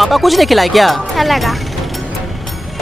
पापा कुछ नहीं खिलाए क्या? अच्छा लगा।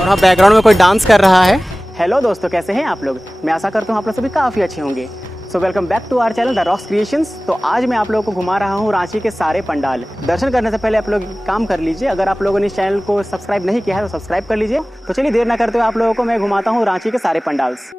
और हाँ बैकग्राउंड में कोई डांस कर रहा है? हेलो दोस्तों कैसे हैं आप लोग? मैं आशा करता हूँ आप लोग सभी काफ़ी अच्छे होंगे। So welcome back to our channel the rocks creations तो आज मैं आप लोगों को घुमा रहा हूँ रांची के सारे पंडाल। दर्शन करने से पहले आप लोग काम कर लीजिए अगर आप लोगों ने इस चैनल को सब्सक्राइब नहीं किया है तो सब्सक्राइब कर लीजिए। तो चलिए देर ना करते हुए आप लोगों को मैं घुमाता हूँ रांची के सारे पंडाल्स।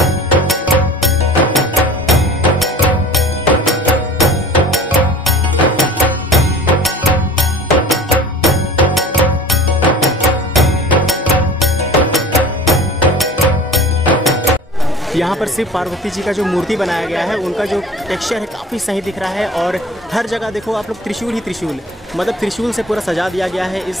यहाँ पर शिव पार्वती जी का जो मूर्ति बनाया गया है, उनका जो टेक्सचर है काफ़ी सही दिख रहा है और हर जगह देखो आप लोग त्रिशूल ही त्रिशूल मतलब त्रिशूल से पूरा सजा दिया गया है इस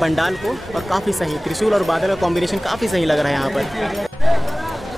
पंडाल को और काफ़ी सही, त्रिशूल और बादल का कॉम्बिनेशन काफ़ी सही लग रहा है यहाँ पर।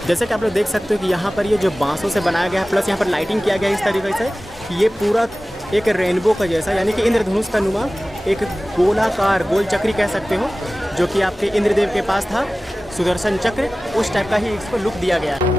जैसे कि आप लोग देख सकते हो कि यहाँ पर ये जो बांसों से बनाया गया है प्लस यहाँ पर लाइटिंग किया गया है इस तरीके से, ये पूरा एक रेनबो का जैसा, यानी कि इंद्रधनुष का नुमा एक गोलाकार, गोल चक्री कह सकते हो, जो कि आपके इंद्रदेव के पास था। सुदर्शन चक्र, उस टाइप का ही इसको लुक दिया गया है।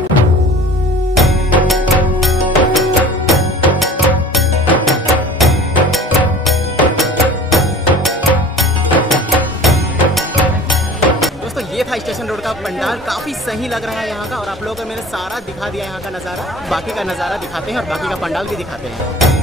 था स्टेशन रोड का पंडाल। काफ़ी सही लग रहा है यहाँ का, और आप लोगों को मैंने सारा दिखा दिया यहाँ का नज़ारा। बाकी का नज़ारा दिखाते हैं और बाकी का पंडाल भी दिखाते हैं।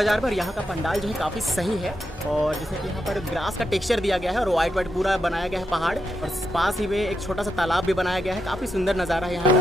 बाज़ार पर यहाँ का पंडाल जो है काफ़ी सही है और जैसे कि यहाँ पर ग्रास का टेक्सचर दिया गया है और वाइट वाइट पूरा बनाया गया है पहाड़ और पास ही में एक छोटा सा तालाब भी बनाया गया है। काफ़ी सुंदर नज़ारा है यहाँ का।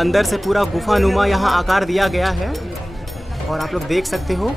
अंदर से पूरा गुफा नुमा यहाँ आकार दिया गया है और आप लोग देख सकते हो,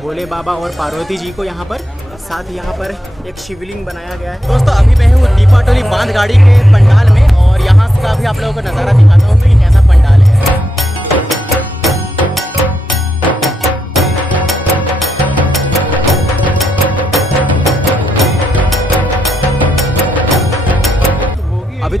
भोले बाबा और पार्वती जी को यहाँ पर, साथ यहाँ पर एक शिवलिंग बनाया गया है। दोस्तों, अभी मैं हूँ दीपाटोली बाँध गाड़ी के पंडाल में और यहाँ का भी आप लोगों को नज़ारा दिखाता हूँ।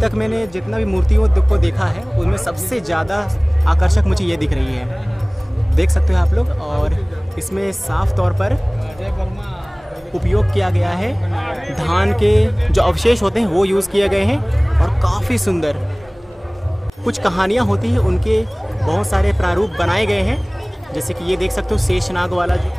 तक मैंने जितना भी मूर्तियों को देखा है, उनमें सबसे ज़्यादा आकर्षक मुझे ये दिख रही है। देख सकते हो आप लोग, और इसमें साफ़ तौर पर उपयोग किया गया है। धान के जो अवशेष होते हैं, वो यूज़ किए गए हैं, और काफ़ी सुंदर। कुछ कहानियाँ होती हैं, उनके बहुत सारे प्रारूप बनाए गए हैं। जैसे कि ये देख सकते हो, शेषनाग वाला जो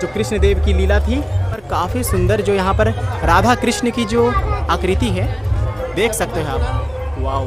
जो कृष्ण देव की लीला थी, और काफ़ी सुंदर जो यहाँ पर राधा कृष्ण की जो आकृति है देख सकते हैं आप। वाओ।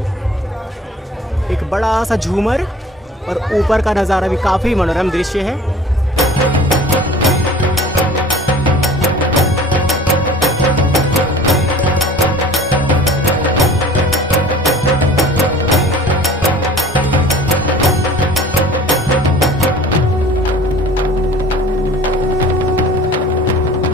एक बड़ा सा झूमर और ऊपर का नज़ारा भी काफ़ी मनोरम दृश्य है।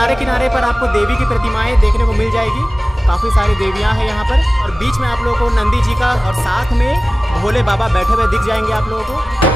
किनारे किनारे पर आपको देवी की प्रतिमाएँ देखने को मिल जाएगी। काफ़ी सारी देवियाँ हैं यहाँ पर। और बीच में आप लोगों को नंदी जी का और साथ में भोले बाबा बैठे हुए दिख जाएँगे आप लोगों को।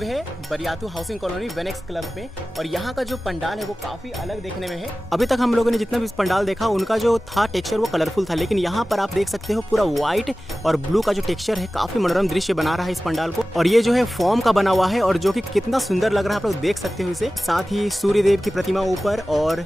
लोग हैं Bariatu housing colony Venex club में और यहाँ का जो पंडाल है वो काफ़ी अलग देखने में है। अभी तक हम लोगों ने जितना भी पंडाल देखा उनका जो था टेक्सचर वो कलरफुल था लेकिन यहाँ पर आप देख सकते हो पूरा व्हाइट और ब्लू का जो टेक्सचर है काफ़ी मनोरम दृश्य बना रहा है इस पंडाल को। और ये जो है फॉर्म का बना हुआ है और जो कि कितना सुंदर लग रहा है आप लोग देख सकते हो इसे। साथ ही सूर्य देव की प्रतिमा ऊपर और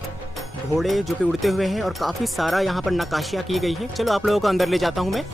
घोड़े जो कि उड़ते हुए हैं और काफ़ी सारा यहाँ पर नकाशियाँ की गई है। चलो आप लोगों को अंदर ले जाता हूँ मैं।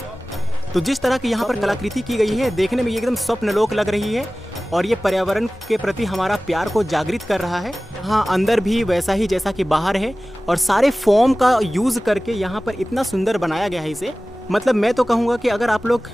तो जिस तरह की यहाँ पर कलाकृति की गई है देखने में एकदम स्वप्नलोक लग रही है। और ये पर्यावरण के प्रति हमारा प्यार को जागृत कर रहा है। हाँ अंदर भी वैसा ही जैसा कि बाहर है और सारे फॉर्म का यूज़ करके यहाँ पर इतना सुंदर बनाया गया है इसे। मतलब मैं तो कहूँगा कि अगर आप लोग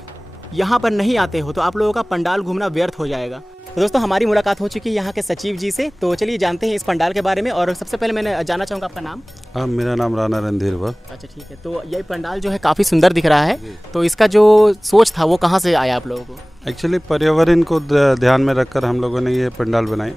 यहाँ पर नहीं आते हो तो आप लोगों का पंडाल घूमना व्यर्थ हो जाएगा। तो दोस्तों हमारी मुलाकात हो चुकी है यहाँ के सचिव जी से। तो चलिए जानते हैं इस पंडाल के बारे में और सबसे पहले मैंने जानना चाहूँगा आपका नाम। हाँ मेरा नाम राणा रणधीर अच्छा ठीक है। तो ये पंडाल जो है काफ़ी सुंदर दिख रहा है। तो इसका जो सोच था वो कहाँ से आया आप लोगों को? एक्चुअली पर्यावरण को ध्यान में रखकर हम लोगों ने ये पंडाल बनाई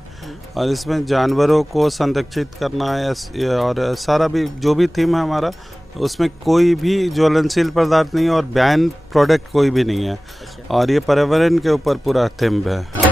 और इसमें जानवरों को संरक्षित करना है और सारा भी जो भी थीम है हमारा उसमें कोई भी ज्वलनशील पदार्थ नहीं है और बैन प्रोडक्ट कोई भी नहीं है। और ये पर्यावरण के ऊपर पूरा थीम है।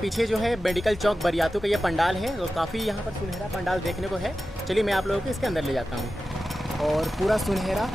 पीछे जो है मेडिकल चौक बरियातू का ये पंडाल है तो काफ़ी यहाँ पर सुनहरा पंडाल देखने को है। चलिए मैं आप लोगों को इसके अंदर ले जाता हूँ। और पूरा सुनहरा।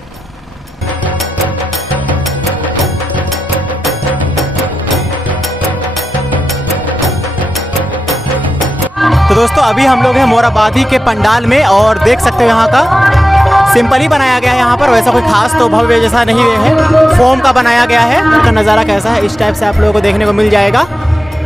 तो दोस्तों, अभी हम लोग हैं मोराबादी के पंडाल में और देख सकते हो यहाँ का सिंपल ही बनाया गया है यहाँ पर। वैसा कोई खास तो भव्य जैसा नहीं है। फोम का बनाया गया है। इसका नज़ारा कैसा है? इस टाइप से आप लोगों को देखने को मिल जाएगा।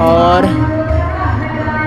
और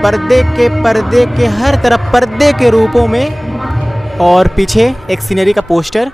पर्दे के पर्दे के, हर तरफ़ पर्दे के रूपों में और पीछे एक सीनरी का पोस्टर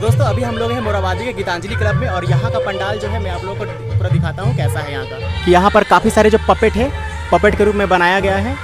दोस्तों, अभी हम लोग हैं मोराबादी के गीतांजलि क्लब में और यहाँ का पंडाल जो है मैं आप लोगों को पूरा दिखाता हूँ कैसा है यहाँ का। कि यहाँ पर काफ़ी सारे जो पपेट है पपेट के रूप में बनाया गया है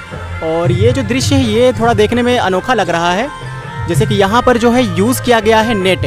और ये जो दृश्य है, ये थोड़ा देखने में अनोखा लग रहा है। जैसे कि यहाँ पर जो है यूज़ किया गया है नेट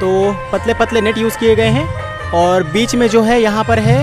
तो पतले पतले नेट यूज़ किए गए हैं और बीच में जो है यहाँ पर है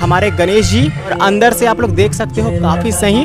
हमारे गणेश जी और अंदर से आप लोग देख सकते हो, काफ़ी सही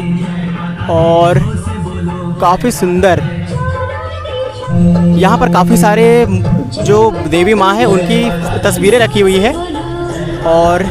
और काफ़ी सुंदर। यहाँ पर काफ़ी सारे जो देवी माँ है, उनकी तस्वीरें रखी हुई है और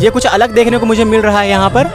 ये कुछ अलग देखने को मुझे मिल रहा है यहाँ पर।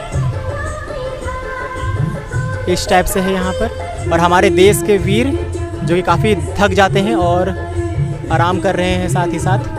इस टाइप से है यहाँ पर। और हमारे देश के वीर जो कि काफ़ी थक जाते हैं और आराम कर रहे हैं साथ ही साथ।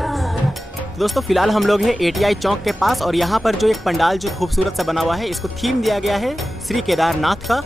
दोस्तों, फ़िलहाल हम लोग हैं एटीआई चौक के पास और यहाँ पर जो एक पंडाल जो खूबसूरत सा बना हुआ है, इसको थीम दिया गया है श्री केदारनाथ का।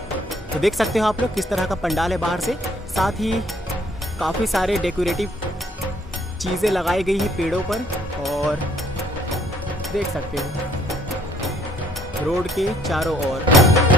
तो देख सकते हो आप लोग किस तरह का पंडाल है बाहर से। साथ ही काफ़ी सारे डेकोरेटिव चीज़ें लगाई गई हैं पेड़ों पर और देख सकते हो, रोड के चारों ओर।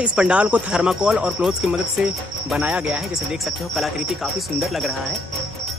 दोस्तों इस पंडाल को थर्माकोल और क्लोथ की मदद से बनाया गया है, जैसे देख सकते हो, कलाकृति काफ़ी सुंदर लग रहा है।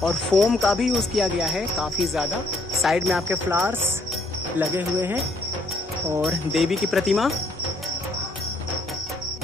और फोम का भी यूज़ किया गया है काफ़ी ज़्यादा। साइड में आपके फ्लावर्स लगे हुए हैं और देवी की प्रतिमा।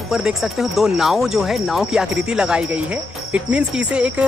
ऊपर देख सकते हो, दो नाव जो है, नाव की आकृति लगाई गई है। इट मीन्स कि इसे एक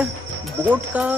बोट का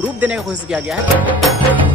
रूप देने का कोशिश किया गया है।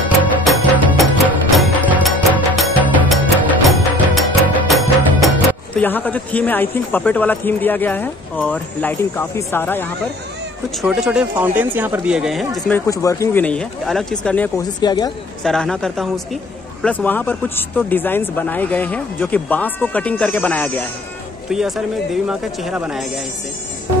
यहाँ का जो थीम है आई थिंक पपेट वाला थीम दिया गया है और लाइटिंग काफ़ी सारा यहाँ पर कुछ छोटे छोटे फाउंटेन्स यहाँ पर दिए गए हैं, जिसमें कुछ वर्किंग भी नहीं है। अलग चीज़ करने की कोशिश किया गया, सराहना करता हूँ उसकी। प्लस वहाँ पर कुछ तो डिज़ाइंस बनाए गए हैं, जो कि बाँस को कटिंग करके बनाया गया है। तो ये असल में देवी माँ का चेहरा बनाया गया है इससे।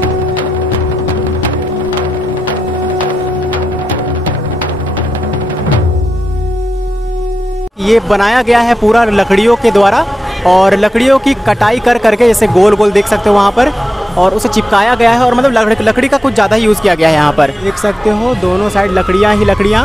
ये बनाया गया है पूरा लकड़ियों के द्वारा। और लकड़ियों की कटाई कर करके जैसे गोल गोल देख सकते हो वहाँ पर, और उसे चिपकाया गया है और मतलब लकड़ी का कुछ ज़्यादा ही यूज़ किया गया है यहाँ पर। देख सकते हो दोनों साइड लकड़ियाँ ही लकड़ियाँ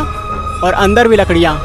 और अंदर भी लकड़ियाँ।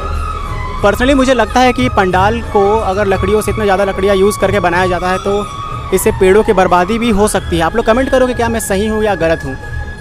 पर्सनली मुझे लगता है कि पंडाल को अगर लकड़ियों से इतना ज़्यादा लकड़ियाँ यूज़ करके बनाया जाता है तो इससे पेड़ों की बर्बादी भी हो सकती है। आप लोग कमेंट करो कि क्या मैं सही हूँ या गलत हूँ?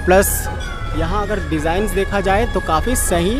प्लस यहाँ अगर डिज़ाइंस देखा जाए तो काफ़ी सही।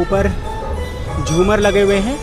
ऊपर झूमर लगे हुए हैं।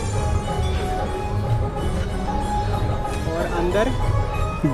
और अंदर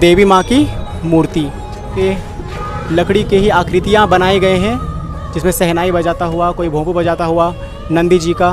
देवी माँ की मूर्ति के लकड़ी के ही आकृतियाँ बनाए गए हैं, जिसमें सहनाई बजाता हुआ, कोई भोंपू बजाता हुआ नंदी जी का।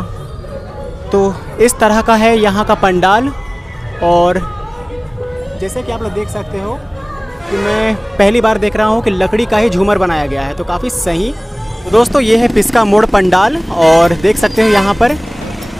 तो इस तरह का है यहाँ का पंडाल। और जैसे कि आप लोग देख सकते हो कि मैं पहली बार देख रहा हूँ कि लकड़ी का ही झूमर बनाया गया है तो काफ़ी सही। तो दोस्तों, ये है पिस्का मोड़ पंडाल, और देख सकते हो यहाँ पर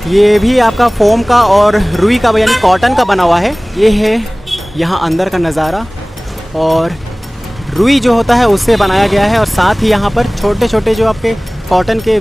ये भी आपका फोम का और रुई का, यानी कॉटन का बना हुआ है। ये है यहाँ अंदर का नज़ारा और रुई जो होता है उससे बनाया गया है और साथ ही यहाँ पर छोटे छोटे जो आपके कॉटन के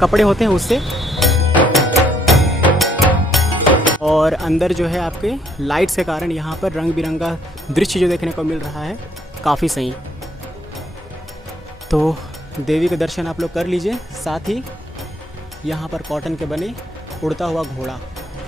कपड़े होते हैं उससे। और अंदर जो है आपके लाइट्स के कारण यहाँ पर रंग बिरंगा दृश्य जो देखने को मिल रहा है, काफ़ी सही। तो देवी के दर्शन आप लोग कर लीजिए, साथ ही यहाँ पर कॉटन के बने उड़ता हुआ घोड़ा।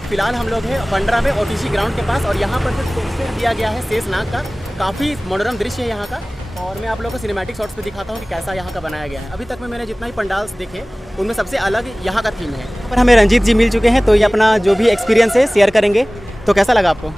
फ़िलहाल हम लोग हैं पंडरा में ओटीसी ग्राउंड के पास और यहाँ पर जो टेक्सचर दिया गया है शेषनाग का। काफ़ी मनोरम दृश्य है यहाँ का और मैं आप लोगों को सिनेमैटिक शॉट्स पे दिखाता हूँ कि कैसा यहाँ का बनाया गया है। अभी तक में मैंने जितना भी पंडाल्स देखे उनमें सबसे अलग यहाँ का थीम है। पर हमें रंजीत जी मिल चुके हैं तो ये अपना जो भी एक्सपीरियंस है शेयर करेंगे। तो कैसा लगा आपको?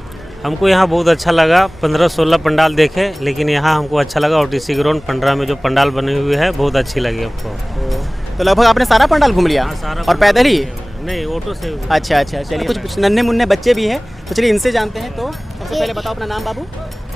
हमको यहाँ बहुत अच्छा लगा। पंद्रह सोलह पंडाल देखे लेकिन यहाँ हमको अच्छा लगा और टी ग्राउंड पंद्रह में जो पंडाल बने हुए हैं बहुत अच्छी लगी हमको। तो लगभग आपने सारा पंडाल घूम लिया? हाँ, सारा और पैदल ही? नहीं ऑटो से अच्छा अच्छा चलिए कुछ कुछ नन्हे मुन्ने बच्चे भी हैं तो चलिए इनसे जानते हैं तो सबसे पहले बताओ अपना नाम बाबू।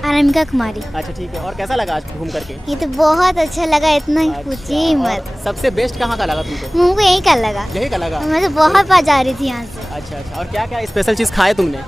अनामिका कुमारी। अच्छा ठीक है और कैसा लगा आज घूम करके? ये तो बहुत अच्छा लगा इतना ही पूछिए ही अच्छा, मत। सबसे बेस्ट कहाँ का लगा तुमको? मुझको यही का लगा। यही का लगा? मैं तो बहुत बार जा रही थी यहाँ से। अच्छा अच्छा और क्या क्या स्पेशल चीज़ खाए तुमने?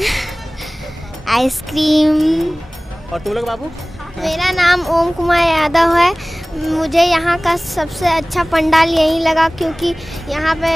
आइसक्रीम और तुम लोग बाबू? मेरा नाम ओम कुमार यादव है। मुझे यहाँ का सबसे अच्छा पंडाल यही लगा क्योंकि यहाँ पे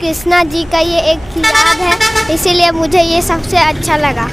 कृष्णा जी का ये एक याद है, इसीलिए मुझे ये सबसे अच्छा लगा।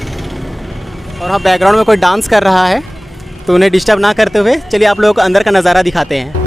और हाँ बैकग्राउंड में कोई डांस कर रहा है तो उन्हें डिस्टर्ब ना करते हुए चलिए आप लोगों को अंदर का नज़ारा दिखाते हैं।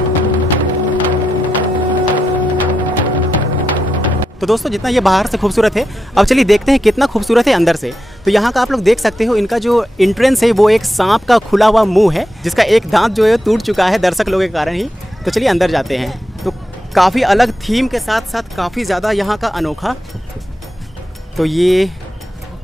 तो दोस्तों, जितना ये बाहर से खूबसूरत है, अब चलिए देखते हैं कितना खूबसूरत है अंदर से। तो यहाँ का आप लोग देख सकते हो, इनका जो एंट्रेंस है, वो एक सांप का खुला हुआ मुँह है, जिसका एक दांत जो है टूट चुका है दर्शक लोगों के कारण ही। तो चलिए अंदर जाते हैं। तो काफ़ी अलग थीम के साथ साथ काफ़ी ज़्यादा यहाँ का अनोखा। तो ये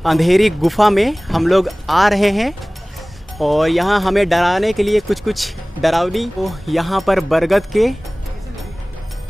अंधेरी गुफा में हम लोग आ रहे हैं और यहाँ हमें डराने के लिए कुछ कुछ डरावनी तो यहाँ पर बरगद के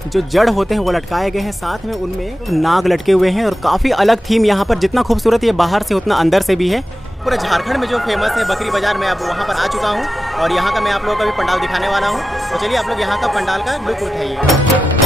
जो जड़ होते हैं, वो लटकाए गए हैं। साथ में उनमें नाग लटके हुए हैं और काफ़ी अलग थीम यहाँ पर। जितना खूबसूरत ये बाहर से, उतना अंदर से भी है। पूरे झारखंड में जो फ़ेमस है, बकरी बाज़ार मैं अब वहाँ पर आ चुका हूँ। और यहाँ का मैं आप लोगों का भी पंडाल दिखाने वाला हूँ। तो चलिए, आप लोग यहाँ का पंडाल का लुक उठाइए।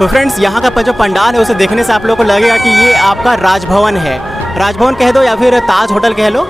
तो फ्रेंड्स यहाँ का जो पंडाल है, उसे देखने से आप लोगों को लगेगा कि ये आपका राजभवन है। राजभवन कह दो या फिर ताज होटल कह लो,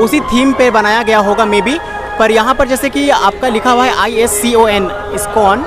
उसी थीम पे बनाया गया होगा मे बी पर यहाँ पर जैसे कि आपका लिखा हुआ है I S C O N ISKCON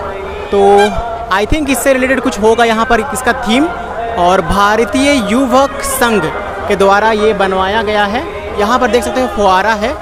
तो आई थिंक इससे रिलेटेड कुछ होगा यहाँ पर इसका थीम और भारतीय युवक संघ के द्वारा ये बनवाया गया है। यहाँ पर देख सकते हो, फुहारा है।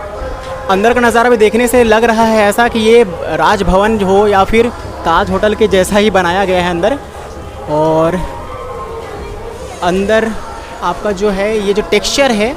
अंदर का नज़ारा भी देखने से लग रहा है ऐसा कि ये राजभवन हो या फिर ताज होटल के जैसा ही बनाया गया है अंदर। और अंदर आपका जो है, ये जो टेक्सचर है,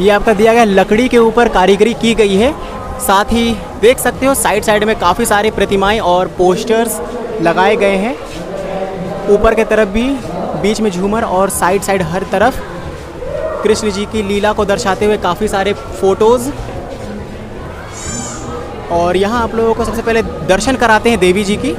ये आपका दिया गया लकड़ी के ऊपर कारीगरी की गई है। साथ ही देख सकते हो साइड साइड में काफ़ी सारे प्रतिमाएँ और पोस्टर्स लगाए गए हैं। ऊपर के तरफ़ भी बीच में झूमर और साइड साइड हर तरफ़ कृष्ण जी की लीला को दर्शाते हुए काफ़ी सारे फ़ोटोज़ और यहाँ आप लोगों को सबसे पहले दर्शन कराते हैं देवी जी की।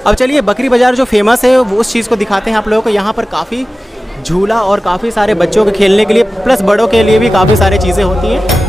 अब चलिए, बकरी बाज़ार जो फ़ेमस है, वो उस चीज़ को दिखाते हैं आप लोगों को। यहाँ पर काफ़ी झूला और काफ़ी सारे बच्चों के खेलने के लिए प्लस बड़ों के लिए भी काफ़ी सारी चीज़ें होती हैं।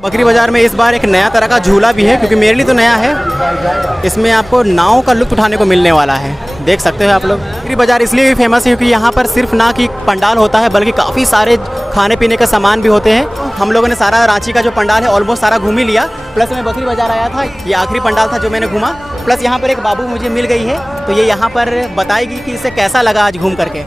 बकरी बाज़ार में इस बार एक नया तरह का झूला भी है, क्योंकि मेरे लिए तो नया है। इसमें आपको नाव का लुत्फ उठाने को मिलने वाला है। देख सकते हो आप लोग। बकरी बाज़ार इसलिए भी फ़ेमस है क्योंकि यहाँ पर सिर्फ़ ना कि पंडाल होता है बल्कि काफ़ी सारे खाने पीने का सामान भी होते हैं। हम लोगों ने सारा रांची का जो पंडाल है ऑलमोस्ट सारा घूम ही लिया। प्लस मैं बकरी बाज़ार आया था ये आखिरी पंडाल था जो मैंने घूमा। प्लस यहाँ पर एक बाबू मुझे मिल गई है तो ये यहाँ पर बताएगी कि इसे कैसा लगा आज घूम करके।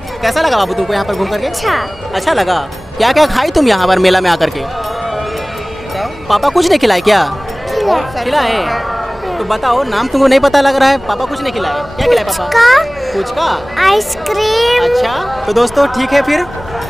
कैसा लगा बाबू तुमको यहाँ पर घूम करके? अच्छा। अच्छा लगा। क्या क्या खाई तुम यहाँ पर मेला में आकर के? पापा कुछ नहीं खिलाए क्या? खिलाए। तो बताओ नाम तुमको नहीं पता लग रहा है? पापा कुछ नहीं खिलाए। क्या खिलाए पापा? का? कुछ का? आइसक्रीम। अच्छा तो दोस्तों ठीक है फिर?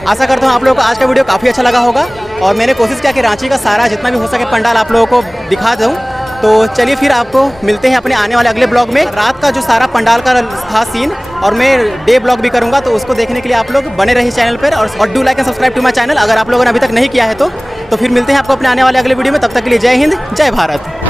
आशा करता हूँ आप लोगों को आज का वीडियो काफ़ी अच्छा लगा होगा। और मैंने कोशिश किया कि रांची का सारा जितना भी हो सके पंडाल आप लोगों को दिखा दूँ। तो चलिए फिर आपको मिलते हैं अपने आने वाले अगले ब्लॉग में। रात का जो सारा पंडाल का था सीन और मैं डे ब्लॉग भी करूँगा तो उसको देखने के लिए आप लोग बने रहिए चैनल पर। और do like and subscribe to my channel अगर आप लोगों ने अभी तक नहीं किया है तो। तो फिर मिलते हैं आपको अपने आने वाले अगले वीडियो में। तब तक के लिए जय हिंद जय भारत।